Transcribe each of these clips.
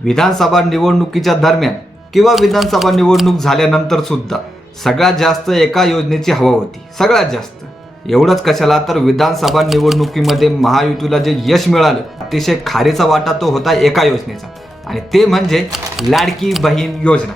विधानसभा निवडणुकीच्या दरम्यान किंवा विधानसभा निवडणूक झाल्यानंतर सुद्धा सगळ्यात जास्त एका योजनेची हवा होती. सगळ्यात जास्त. एवढंच कशाला तर विधानसभा निवडणुकीमध्ये महायुतीला जे यश मिळालं अतिशय खारीचा वाटा तो होता एका योजनेचा. आणि ते म्हणजे लाडकी बहीण योजना.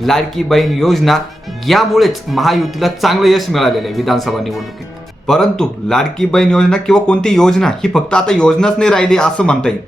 लाडकी बहीण योजना यामुळेच महायुतीला चांगलं यश मिळालेलं आहे विधानसभा निवडणुकीत. परंतु लाडकी बहीण योजना किंवा कोणती योजना ही फक्त आता योजनाच नाही राहिली असं म्हणता येईल.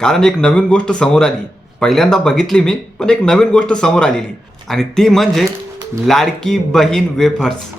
कारण एक नवीन गोष्ट समोर आली पहिल्यांदा बघितली मी पण एक नवीन गोष्ट समोर आलेली. आणि ती म्हणजे लाडकी बहीण वेफर्स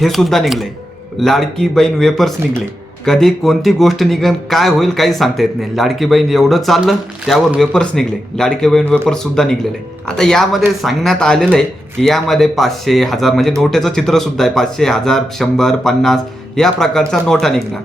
हे सुद्धा निघलंय. लाडकी बहीण वेफर्स निघले. कधी कोणती गोष्ट निघन काय होईल काही सांगता येत नाही. लाडकी बहीण एवढं चाललं त्यावर वेपर्स निघले. लाडकी बहीण वेपर्स सुद्धा निघलेले. आता यामध्ये सांगण्यात आलेलं आहे की यामध्ये पाचशे हजार म्हणजे नोटेचं चित्र सुद्धा आहे. पाचशे हजार शंभर पन्नास या प्रकारचा नोटा निघणार.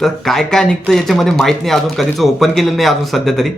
तर काय काय निघतं याच्यामध्ये माहीत नाही अजून कधीचं ओपन केलेलं नाही अजून सध्या तरी.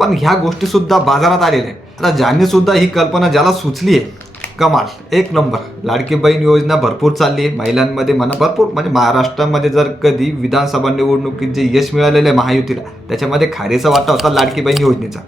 पण ह्या गोष्टीसुद्धा बाजारात आलेल्या आहेत. आता ज्यानेसुद्धा ही कल्पना ज्याला सुचली आहे कमाल. एक नंबर. लाडकी बहीण योजना भरपूर चालली आहे. महिलांमध्ये म्हणा भरपूर. म्हणजे महाराष्ट्रामध्ये जर कधी विधानसभा निवडणुकीत जे यश मिळालेलं आहे महायुतीला त्याच्यामध्ये खारीचा वाटा होता लाडकी बहीण योजनेचा.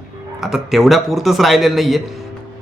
आता तेवढ्या पुरतंच राहिलेलं नाही आहे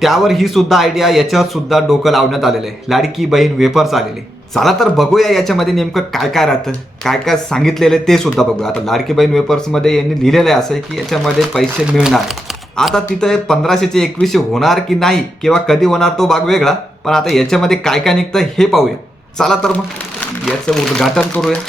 त्यावर ही सुद्धा आयडिया याच्यावर सुद्धा डोकं लावण्यात आलेलं आहे. लाडकी बहीण वेफर्स आलेले. चला तर बघूया याच्यामध्ये नेमकं काय काय राहतं. काय काय सांगितलेलं आहे ते सुद्धा बघूया. आता लाडकी बहीण यांनी लिहिलेलं आहे असं आहे की याच्यामध्ये पैसे मिळणार. आता तिथं पंधराशेचे एकवीसशे होणार की नाही किंवा कधी होणार तो भाग वेगळा. पण आता याच्यामध्ये काय काय निघतं हे पाहूया. चला तर मग याचं उद्घाटन करूया.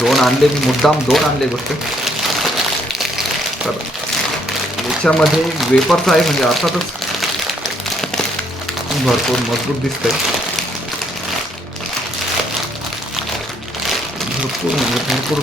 दोन आणले मी मुद्दाम दोन आणले गोष्ट. याच्यामध्ये वेपर्स आहे म्हणजे अर्थातच भरपूर मजबूत दिसतंय. भरपूर म्हणजे भरपूर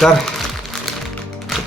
तर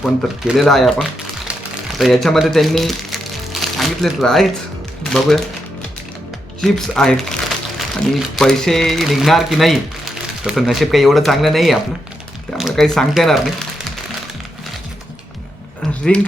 पण तर केलेलं आहे आपण. आता याच्यामध्ये त्यांनी सांगितले तर आहेच बघूया. चिप्स आहेत. आणि पैसे निघणार की नाही तसं नशीब काही एवढं चांगलं नाही आहे आपलं. त्यामुळे काही सांगता येणार नाही. रिंग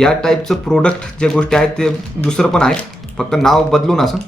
या टाईपचं प्रोडक्ट जे गोष्टी आहेत ते दुसरं पण आहेत. फक्त नाव बदलून असं.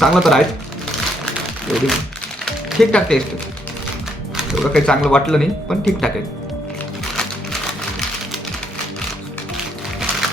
चांगलं तर आहेत. एवढी ठीकठाक टेस्ट एवढं काही चांगलं वाटलं नाही पण ठीकठाक आहे.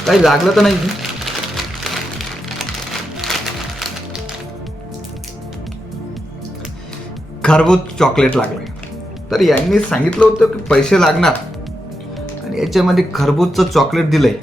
काही लागलं तर नाही. घरगुत चॉकलेट लागले. तर यांनी सांगितलं होतं की पैसे लागणार. आणि याच्यामध्ये खरबूजचं चॉकलेट दिलंय.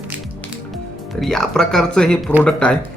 तर या प्रकारचं हे प्रोडक्ट आहे.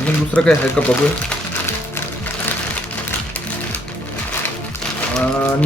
अजून दुसरं काय आहे का बघूया?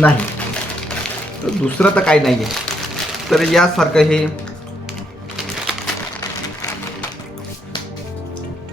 नाही. तर दुसरं तर काही नाही आहे तर यासारखं हे.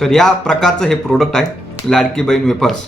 तर या प्रकारचं हे प्रोडक्ट आहे लाडकी बहीण वेपर्स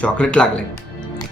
चॉकलेट लागले.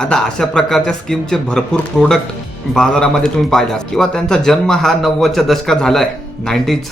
आता अशा प्रकारच्या स्कीमचे भरपूर प्रोडक्ट बाजारामध्ये तुम्ही पाहिला किंवा त्यांचा जन्म हा नव्वदच्या दशकात झाला आहे नाईन्टीज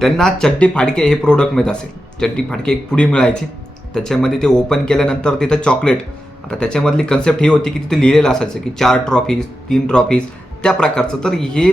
त्यांना चड्डी फाडके हे प्रोडक्ट मिळत असेल. चड्डी फाडके एक पुडी मिळायची. त्याच्यामध्ये ते ओपन केल्यानंतर तिथं चॉकलेट आता त्याच्यामधली कन्सेप्ट ही होती की तिथे लिहिलेलं असायचं की चार ट्रॉफीज तीन ट्रॉफीज त्या प्रकारचं. तर हे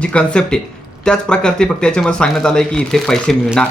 जी कन्सेप्ट आहे त्याच प्रकारचे फक्त याच्यामध्ये सांगण्यात आलं आहे की इथे पैसे मिळणार.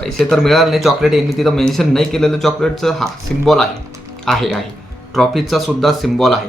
पैसे तर मिळाले नाही चॉकलेट यांनी तिथं मेन्शन नाही केलेलं चॉकलेटचं हा सिम्बॉल आहे. आहे आहे. ट्रॉफीचा सुद्धा सिम्बॉल आहे.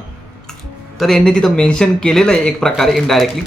तर यांनी तिथं मेन्शन केलेलं आहे एक प्रकारे इनडायरेक्टली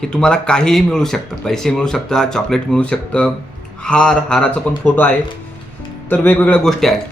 की तुम्हाला काहीही मिळू शकतं. पैसे मिळू शकतात चॉकलेट मिळू शकतं हार हाराचा पण फोटो आहे. तर वेगवेगळ्या गोष्टी आहेत.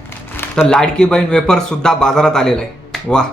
तर लाडकी बहीण वेफरसुद्धा बाजारात आलेलं आहे. वा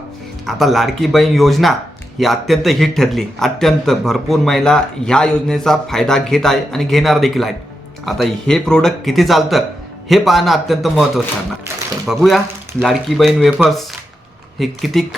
आता लाडकी बहीण योजना ही अत्यंत हिट ठरली. अत्यंत भरपूर महिला ह्या योजनेचा फायदा घेत आहे आणि घेणार देखील आहेत. आता हे प्रोडक्ट किती चालतं हे पाहणं अत्यंत महत्त्वाचं ठरणार. तर बघूया लाडकी बहीण वेफर्स हे किती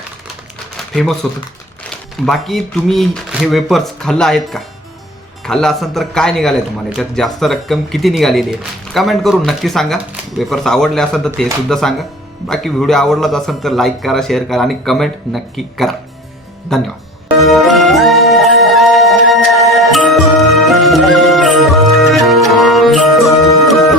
फेमस होतं. बाकी तुम्ही हे वेपर्स खाल्लं आहेत का? खाल्लं असेल तर काय निघालं आहे तुम्हाला? याच्यात जास्त रक्कम किती निघालेली आहे? कमेंट करून नक्की सांगा. वेपर्स आवडले असेल तर ते सुद्धा सांगा. बाकी व्हिडिओ आवडलाच असेल तर लाईक करा शेअर करा आणि कमेंट नक्की करा. धन्यवाद.